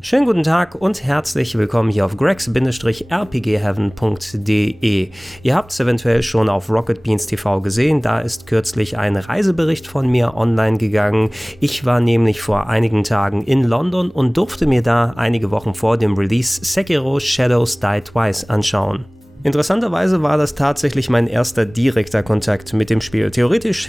Schönen guten Tag und herzlich willkommen hier auf gregs-rpgheaven.de. Ihr habt es eventuell schon auf Rocket Beans TV gesehen, da ist kürzlich ein Reisebericht von mir online gegangen. Ich war nämlich vor einigen Tagen in London und durfte mir da einige Wochen vor dem Release Sekiro Shadows Die Twice anschauen. Interessanterweise war das tatsächlich mein erster direkter Kontakt mit dem Spiel. Theoretisch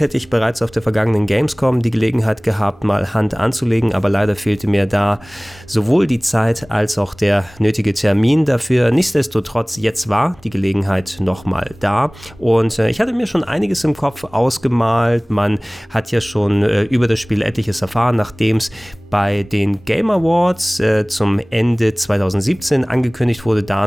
hätte ich bereits auf der vergangenen Gamescom die Gelegenheit gehabt, mal Hand anzulegen, aber leider fehlte mir da sowohl die Zeit als auch der nötige Termin dafür. Nichtsdestotrotz, jetzt war die Gelegenheit nochmal da und äh, ich hatte mir schon einiges im Kopf ausgemalt. Man hat ja schon äh, über das Spiel etliches erfahren, nachdem es bei den Game Awards äh, zum Ende 2017 angekündigt wurde, da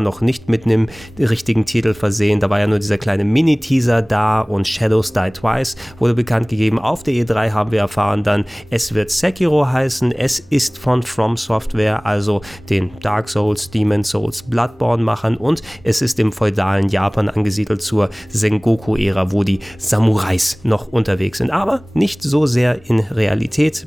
noch nicht mit einem richtigen Titel versehen. Da war ja nur dieser kleine Mini-Teaser da und Shadows Die Twice wurde bekannt gegeben. Auf der E3 haben wir erfahren dann, es wird Sekiro heißen. Es ist von From Software, also den Dark Souls, Demon Souls, Bloodborne machen und es ist im feudalen Japan angesiedelt zur Sengoku-Ära, wo die Samurais noch unterwegs sind. Aber nicht so sehr in Realität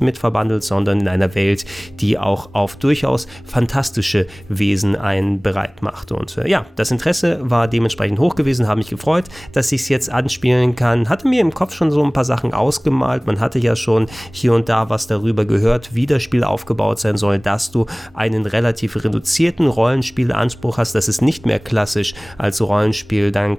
mit verbandelt, sondern in einer einer Welt, die auch auf durchaus fantastische Wesen einen bereit macht. Und äh, ja, das Interesse war dementsprechend hoch gewesen, habe mich gefreut, dass ich es jetzt anspielen kann. Hatte mir im Kopf schon so ein paar Sachen ausgemalt. Man hatte ja schon hier und da was darüber gehört, wie das Spiel aufgebaut sein soll, dass du einen relativ reduzierten Rollenspielanspruch hast, dass es nicht mehr klassisch als Rollenspiel dann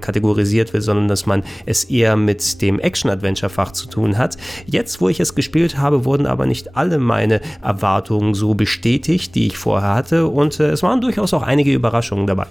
kategorisiert wird, sondern dass man es eher mit dem Action-Adventure-Fach zu tun hat. Jetzt, wo ich es gespielt habe, wurden aber nicht alle meine Erwartungen so bestätigt, die ich vorher hatte und äh, es waren durchaus auch einige Überraschungen dabei.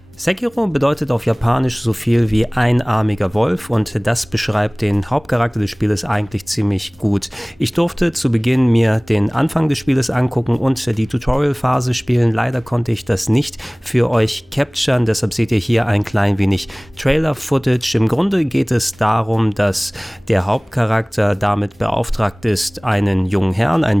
Sekiro bedeutet auf Japanisch so viel wie einarmiger Wolf und das beschreibt den Hauptcharakter des Spieles eigentlich ziemlich gut. Ich durfte zu Beginn mir den Anfang des Spieles angucken und die Tutorial-Phase spielen. Leider konnte ich das nicht für euch capturen, deshalb seht ihr hier ein klein wenig Trailer-Footage. Im Grunde geht es darum, dass der Hauptcharakter damit beauftragt ist, einen jungen Herrn, einen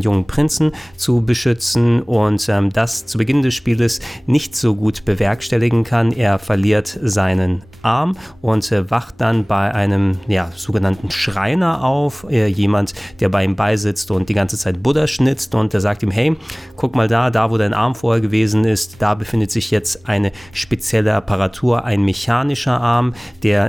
jungen Prinzen zu beschützen und ähm, das zu Beginn des Spieles nicht so gut bewerkstelligen kann kann. Er verliert seinen Arm und äh, wacht dann bei einem ja, sogenannten Schreiner auf, äh, jemand, der bei ihm beisitzt und die ganze Zeit Buddha schnitzt und der sagt ihm, hey, guck mal da, da wo dein Arm vorher gewesen ist, da befindet sich jetzt eine spezielle Apparatur, ein mechanischer Arm, der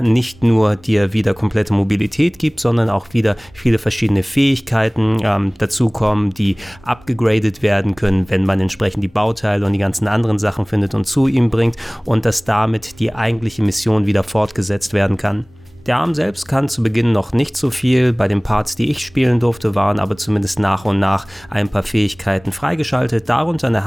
nicht nur dir wieder komplette Mobilität gibt, sondern auch wieder viele verschiedene Fähigkeiten ähm, dazukommen, die abgegradet werden können, wenn man entsprechend die Bauteile und die ganzen anderen Sachen findet und zu ihm bringt und dass damit die eigentliche Mission wieder fortgesetzt werden kann. Der Arm selbst kann zu Beginn noch nicht so viel. Bei den Parts, die ich spielen durfte, waren aber zumindest nach und nach ein paar Fähigkeiten freigeschaltet. Darunter eine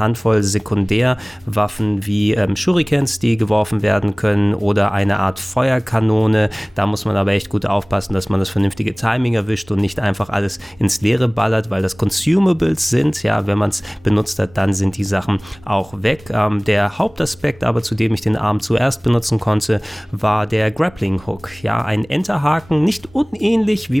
Handvoll Sekundärwaffen wie ähm, Shurikens, die geworfen werden können oder eine Art Feuerkanone. Da muss man aber echt gut aufpassen, dass man das vernünftige Timing erwischt und nicht einfach alles ins Leere ballert, weil das Consumables sind. Ja, wenn man es benutzt hat, dann sind die Sachen auch weg. Ähm, der Hauptaspekt aber, zu dem ich den Arm zuerst benutzen konnte, war der Grappling Hook. Ja, ein Enterhaken, nicht unähnlich, wie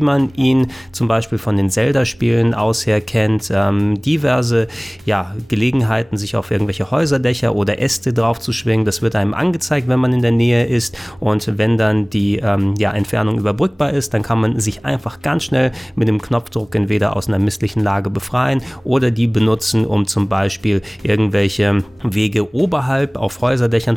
man ihn zum Beispiel von den Zelda-Spielen ausher kennt. Ähm, diverse ja, Gelegenheiten, sich auf irgendwelche Häuserdächer oder Äste drauf zu schwingen. Das wird einem angezeigt, wenn man in der Nähe ist. Und wenn dann die ähm, ja, Entfernung überbrückbar ist, dann kann man sich einfach ganz schnell mit dem Knopfdruck entweder aus einer misslichen Lage befreien oder die benutzen, um zum Beispiel irgendwelche Wege oberhalb auf Häuserdächern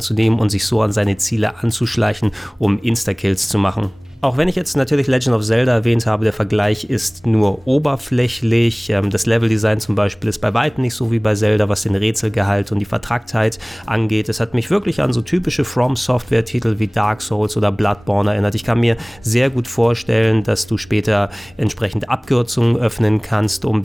zu nehmen und sich so an seine Ziele anzuschleichen, um Insta-Kills zu machen. Auch wenn ich jetzt natürlich Legend of Zelda erwähnt habe, der Vergleich ist nur oberflächlich. Ähm, das Leveldesign zum Beispiel ist bei weitem nicht so wie bei Zelda, was den Rätselgehalt und die Vertracktheit angeht. Es hat mich wirklich an so typische From Software-Titel wie Dark Souls oder Bloodborne erinnert. Ich kann mir sehr gut vorstellen, dass du später entsprechend Abkürzungen öffnen kannst, um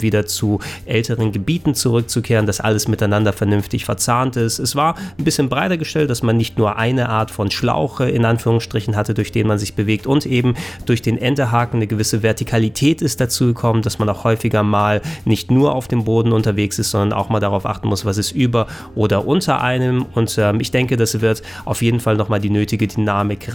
wieder zu älteren Gebieten zurückzukehren, dass alles miteinander vernünftig verzahnt ist. Es war ein bisschen breiter gestellt, dass man nicht nur eine Art von Schlauch in Anführungsstrichen hatte, durch den man sich bewegt und und eben durch den Enterhaken eine gewisse Vertikalität ist dazu gekommen, dass man auch häufiger mal nicht nur auf dem Boden unterwegs ist, sondern auch mal darauf achten muss, was ist über oder unter einem und ähm, ich denke, das wird auf jeden Fall nochmal die nötige Dynamik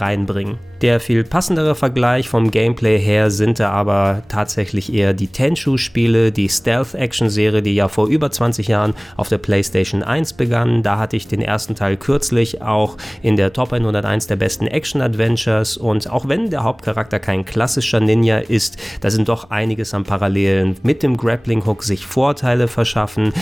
reinbringen. Der viel passendere Vergleich vom Gameplay her sind da aber tatsächlich eher die Tenchu-Spiele, die Stealth-Action-Serie, die ja vor über 20 Jahren auf der PlayStation 1 begann. Da hatte ich den ersten Teil kürzlich auch in der Top 101 der besten Action-Adventures und auch wenn der Hauptcharakter kein klassischer Ninja ist, da sind doch einiges an Parallelen. Mit dem Grappling-Hook sich Vorteile verschaffen,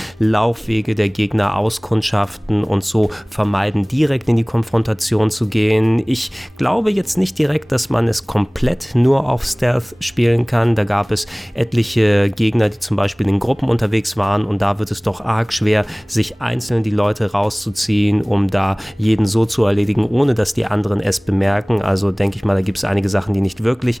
Laufwege der Gegner auskundschaften und so vermeiden, direkt in die Konfrontation zu gehen. Ich glaube jetzt nicht, nicht direkt, dass man es komplett nur auf Stealth spielen kann. Da gab es etliche Gegner, die zum Beispiel in Gruppen unterwegs waren und da wird es doch arg schwer, sich einzeln die Leute rauszuziehen, um da jeden so zu erledigen, ohne dass die anderen es bemerken. Also denke ich mal, da gibt es einige Sachen, die nicht wirklich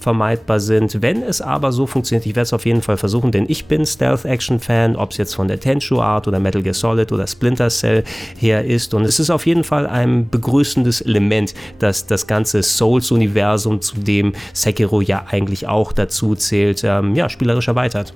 vermeidbar sind. Wenn es aber so funktioniert, ich werde es auf jeden Fall versuchen, denn ich bin Stealth-Action-Fan, ob es jetzt von der Tenchu-Art oder Metal Gear Solid oder Splinter Cell her ist. Und es ist auf jeden Fall ein begrüßendes Element, dass das ganze Soul Souls-Universum, zu dem Sekiro ja eigentlich auch dazu zählt, ähm, ja, spielerisch erweitert.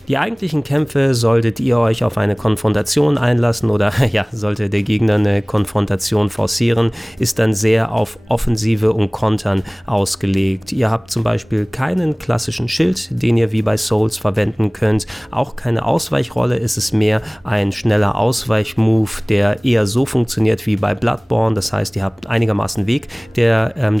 Die eigentlichen Kämpfe solltet ihr euch auf eine Konfrontation einlassen oder ja, sollte der Gegner eine Konfrontation forcieren, ist dann sehr auf Offensive und Kontern ausgelegt. Ihr habt zum Beispiel keinen klassischen Schild, den ihr wie bei Souls verwenden könnt, auch keine Ausweichrolle, ist es mehr ein schneller Ausweichmove, der eher so funktioniert wie bei Bloodborne, das heißt, ihr habt einigermaßen Weg, der ähm,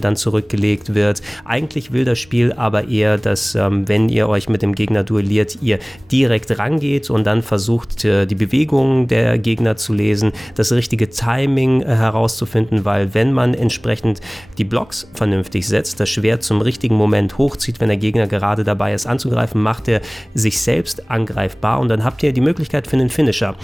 dann zurückgelegt wird. Eigentlich will das Spiel aber eher, dass ähm, wenn ihr euch mit dem Gegner duelliert, ihr direkt rangeht und dann versucht, äh, die Bewegungen der Gegner zu lesen, das richtige Timing äh, herauszufinden, weil wenn man entsprechend die Blocks vernünftig setzt, das Schwert zum richtigen Moment hochzieht, wenn der Gegner gerade dabei ist anzugreifen, macht er sich selbst angreifbar und dann habt ihr die Möglichkeit für einen Finisher.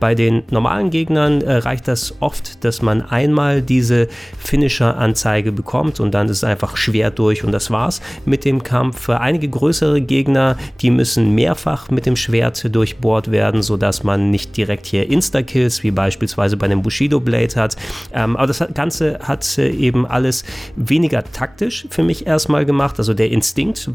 Bei den normalen Gegnern äh, reicht das oft, dass man einmal diese Finisher-Anzeige bekommt und dann ist es einfach schwer durch und das war's mit dem Kampf. Einige größere Gegner, die müssen mehrfach mit dem Schwert durchbohrt werden, sodass man nicht direkt hier Insta-Kills wie beispielsweise bei einem Bushido Blade hat. Ähm, aber das Ganze hat äh, eben alles weniger taktisch für mich erstmal gemacht. Also der Instinkt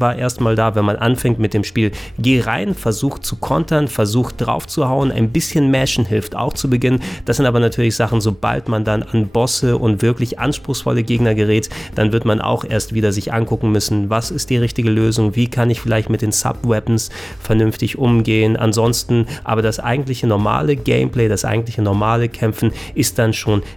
war erstmal da, wenn man anfängt mit dem Spiel, geh rein, versucht zu kontern, versucht draufzuhauen, ein bisschen Mashen hilft auch zu Beginn. Das sind aber natürlich Sachen, sobald man dann an Bosse und wirklich anspruchsvolle Gegner gerät, dann wird man auch erst wieder sich angucken müssen, was ist die richtige Lösung, wie kann ich vielleicht mit den Sub-Weapons vernünftig vernünftig umgehen. Ansonsten aber das eigentliche normale Gameplay, das eigentliche normale Kämpfen ist dann schon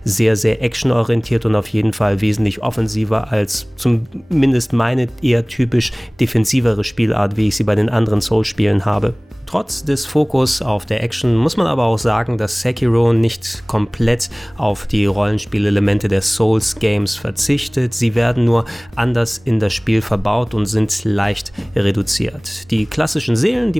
sehr, sehr actionorientiert und auf jeden Fall wesentlich offensiver als zumindest meine eher typisch defensivere Spielart, wie ich sie bei den anderen Souls-Spielen habe. Trotz des Fokus auf der Action muss man aber auch sagen, dass Sekiro nicht komplett auf die Rollenspielelemente der Souls Games verzichtet. Sie werden nur anders in das Spiel verbaut und sind leicht reduziert. Die klassischen Seelen, die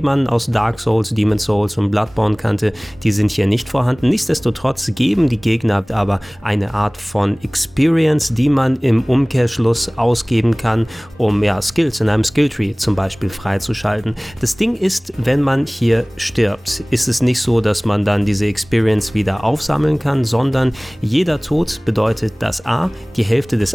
man aus Dark Souls, Demon Souls und Bloodborne kannte, die sind hier nicht vorhanden. Nichtsdestotrotz geben die Gegner aber eine Art von Experience, die man im Umkehrschluss ausgeben kann, um ja, Skills in einem Skilltree zum Beispiel freizuschalten. Das Ding ist, wenn man man hier stirbt, ist es nicht so, dass man dann diese Experience wieder aufsammeln kann, sondern jeder Tod bedeutet, dass A, die Hälfte des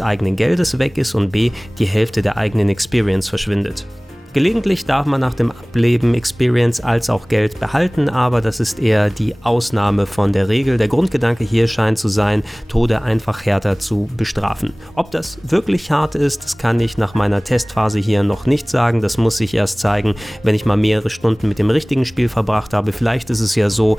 eigenen Geldes weg ist und B, die Hälfte der eigenen Experience verschwindet. Gelegentlich darf man nach dem Ableben Experience als auch Geld behalten, aber das ist eher die Ausnahme von der Regel. Der Grundgedanke hier scheint zu sein, Tode einfach härter zu bestrafen. Ob das wirklich hart ist, das kann ich nach meiner Testphase hier noch nicht sagen. Das muss sich erst zeigen, wenn ich mal mehrere Stunden mit dem richtigen Spiel verbracht habe. Vielleicht ist es ja so,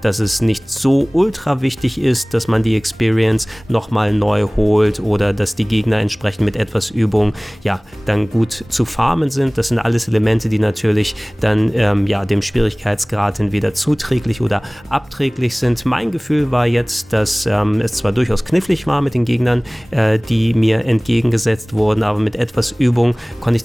dass es nicht so ultra wichtig ist, dass man die Experience nochmal neu holt oder dass die Gegner entsprechend mit etwas Übung ja dann gut zu farmen sind. Das sind alles alles Elemente, die natürlich dann ähm, ja, dem Schwierigkeitsgrad entweder zuträglich oder abträglich sind. Mein Gefühl war jetzt, dass ähm, es zwar durchaus knifflig war mit den Gegnern, äh, die mir entgegengesetzt wurden, aber mit etwas Übung konnte ich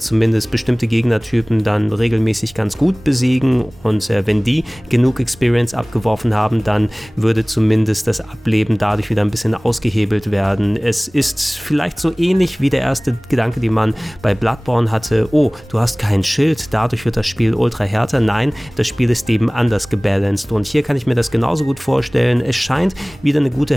zumindest bestimmte Gegnertypen dann regelmäßig ganz gut besiegen und äh, wenn die genug Experience abgeworfen haben, dann würde zumindest das Ableben dadurch wieder ein bisschen ausgehebelt werden. Es ist vielleicht so ähnlich wie der erste Gedanke, den man bei Bloodborne hatte, oh, du hast keinen Schild, dadurch wird das Spiel ultra härter. Nein, das Spiel ist eben anders gebalanced und hier kann ich mir das genauso gut vorstellen. Es scheint wieder eine gute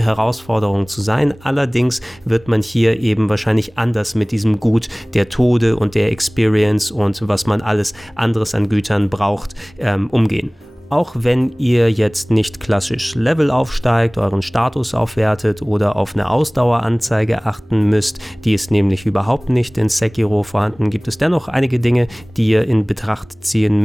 Herausforderung zu sein, allerdings wird man hier eben wahrscheinlich anders mit diesem Gut der Tode und der Experience und was man alles anderes an Gütern braucht, ähm, umgehen. Auch wenn ihr jetzt nicht klassisch Level aufsteigt, euren Status aufwertet oder auf eine Ausdaueranzeige achten müsst, die ist nämlich überhaupt nicht in Sekiro vorhanden, gibt es dennoch einige Dinge, die ihr in Betracht ziehen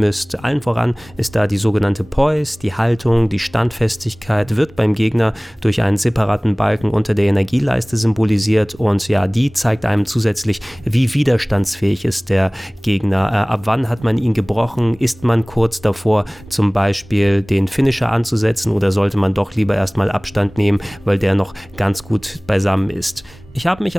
müsst. Allen voran ist da die sogenannte Poise, die Haltung, die Standfestigkeit wird beim Gegner durch einen separaten Balken unter der Energieleiste symbolisiert und ja, die zeigt einem zusätzlich, wie widerstandsfähig ist der Gegner. Äh, ab wann hat man ihn gebrochen? Ist man kurz davor, zum Beispiel Beispiel den Finisher anzusetzen oder sollte man doch lieber erstmal Abstand nehmen, weil der noch ganz gut beisammen ist. Ich habe mich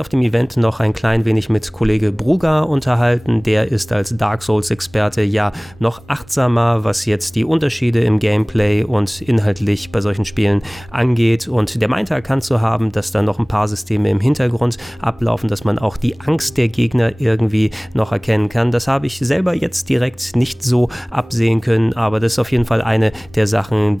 auf dem Event noch ein klein wenig mit Kollege Bruger unterhalten. Der ist als Dark Souls-Experte ja noch achtsamer, was jetzt die Unterschiede im Gameplay und inhaltlich bei solchen Spielen angeht. Und der meinte erkannt zu haben, dass da noch ein paar Systeme im Hintergrund ablaufen, dass man auch die Angst der Gegner irgendwie noch erkennen kann. Das habe ich selber jetzt direkt nicht so absehen können, aber das ist auf jeden Fall eine der Sachen,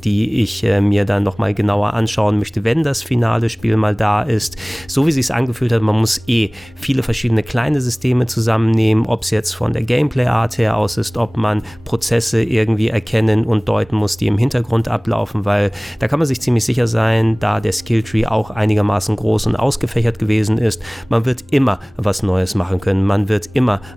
die ich äh, mir dann nochmal genauer anschauen möchte, wenn das finale Spiel mal da ist. So wie sie es angefühlt hat, man muss eh viele verschiedene kleine Systeme zusammennehmen, ob es jetzt von der Gameplay-Art her aus ist, ob man Prozesse irgendwie erkennen und deuten muss, die im Hintergrund ablaufen, weil da kann man sich ziemlich sicher sein, da der Skilltree auch einigermaßen groß und ausgefächert gewesen ist, man wird immer was Neues machen können, man wird immer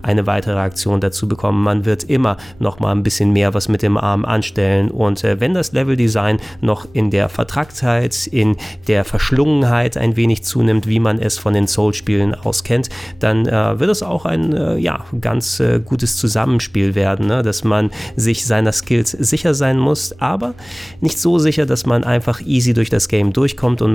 eine weitere Aktion dazu bekommen, man wird immer noch mal ein bisschen mehr was mit dem Arm anstellen. Und äh, wenn das Leveldesign noch in der Vertracktheit, in der Verschlungenheit ein wenig zunimmt, wie man es von den Soul-Spielen auskennt, dann äh, wird es auch ein äh, ja, ganz äh, gutes Zusammenspiel werden, ne? dass man sich seiner Skills sicher sein muss, aber nicht so sicher, dass man einfach easy durch das Game durchkommt und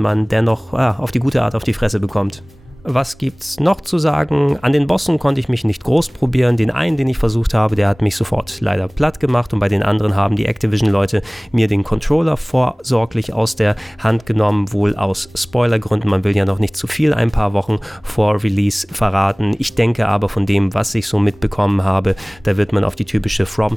man dennoch auf die gute Art auf die Fresse bekommt. Was gibt's noch zu sagen? An den Bossen konnte ich mich nicht groß probieren. Den einen, den ich versucht habe, der hat mich sofort leider platt gemacht und bei den anderen haben die Activision-Leute mir den Controller vorsorglich aus der Hand genommen, wohl aus Spoilergründen. Man will ja noch nicht zu viel ein paar Wochen vor Release verraten. Ich denke aber von dem, was ich so mitbekommen habe, da wird man auf die typische From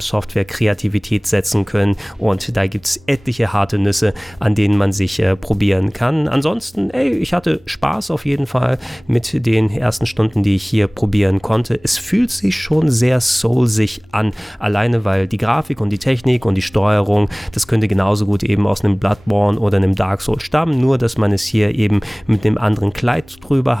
Software Kreativität setzen können und da gibt es etliche harte Nüsse, an denen man sich äh, probieren kann. Ansonsten, ey, ich hatte Spaß auf jeden Fall mit den ersten Stunden, die ich hier probieren konnte. Es fühlt sich schon sehr soulsig an, alleine weil die Grafik und die Technik und die Steuerung, das könnte genauso gut eben aus einem Bloodborne oder einem Dark Souls stammen, nur dass man es hier eben mit einem anderen Kleid drüber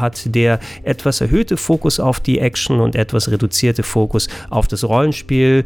hat, der etwas erhöhte Fokus auf die Action und etwas reduzierte Fokus auf das Rollenspiel.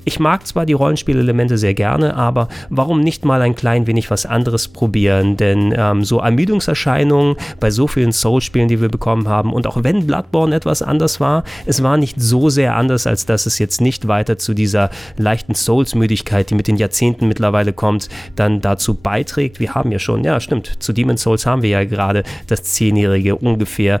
Ich mag zwar die Rollenspielelemente sehr gerne, aber warum nicht mal ein klein wenig was anderes probieren? Denn ähm, so Ermüdungserscheinungen bei so vielen Soul-Spielen, die wir bekommen haben, und auch wenn Bloodborne etwas anders war, es war nicht so sehr anders, als dass es jetzt nicht weiter zu dieser leichten Souls-Müdigkeit, die mit den Jahrzehnten mittlerweile kommt, dann dazu beiträgt. Wir haben ja schon, ja stimmt, zu Demon's Souls haben wir ja gerade das Zehnjährige ungefähr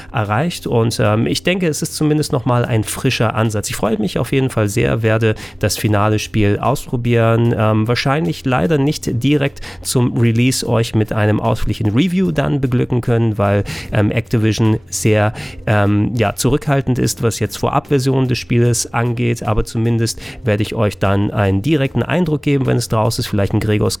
erreicht und ähm, ich denke, es ist zumindest nochmal ein frischer Ansatz. Ich freue mich auf jeden Fall sehr, werde das finale Spiel ausprobieren. Ähm, wahrscheinlich leider nicht direkt zum Release euch mit einem ausführlichen Review dann beglücken können, weil ähm, Activision sehr ähm, ja, zurückhaltend ist, was jetzt Vorabversionen des Spieles angeht. Aber zumindest werde ich euch dann einen direkten Eindruck geben, wenn es draus ist, vielleicht ein Gregors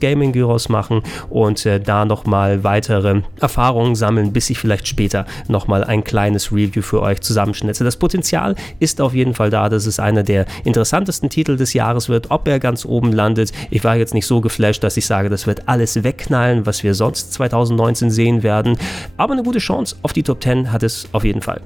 Gaming Gyros machen und äh, da nochmal weitere Erfahrungen sammeln, bis ich vielleicht später nochmal ein kleines Review für euch zusammenschnitze. Das Potenzial ist auf jeden Fall da. Das ist einer der interessantesten Titel des Jahres wird, ob er ganz oben landet. Ich war jetzt nicht so geflasht, dass ich sage, das wird alles wegknallen, was wir sonst 2019 sehen werden. Aber eine gute Chance auf die Top 10 hat es auf jeden Fall.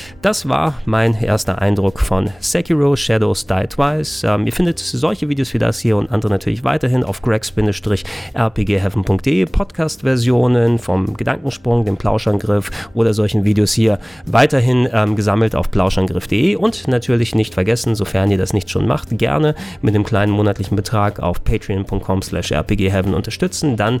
Das war mein erster Eindruck von Sekiro Shadows Die Twice. Ähm, ihr findet solche Videos wie das hier und andere natürlich weiterhin auf greg-rpgheaven.de Podcast-Versionen vom Gedankensprung, dem Plauschangriff oder solchen Videos hier weiterhin ähm, gesammelt auf plauschangriff.de und natürlich nicht vergessen, sofern ihr das nicht schon macht, gerne mit einem kleinen monatlichen Betrag auf patreon.com slash rpgheaven unterstützen. Dann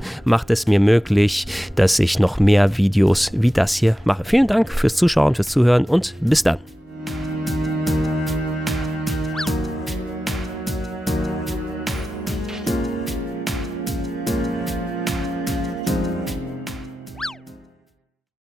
macht es mir möglich, dass ich noch mehr Videos wie das hier mache. Vielen Dank fürs Zuschauen, fürs Zuhören und bis dann.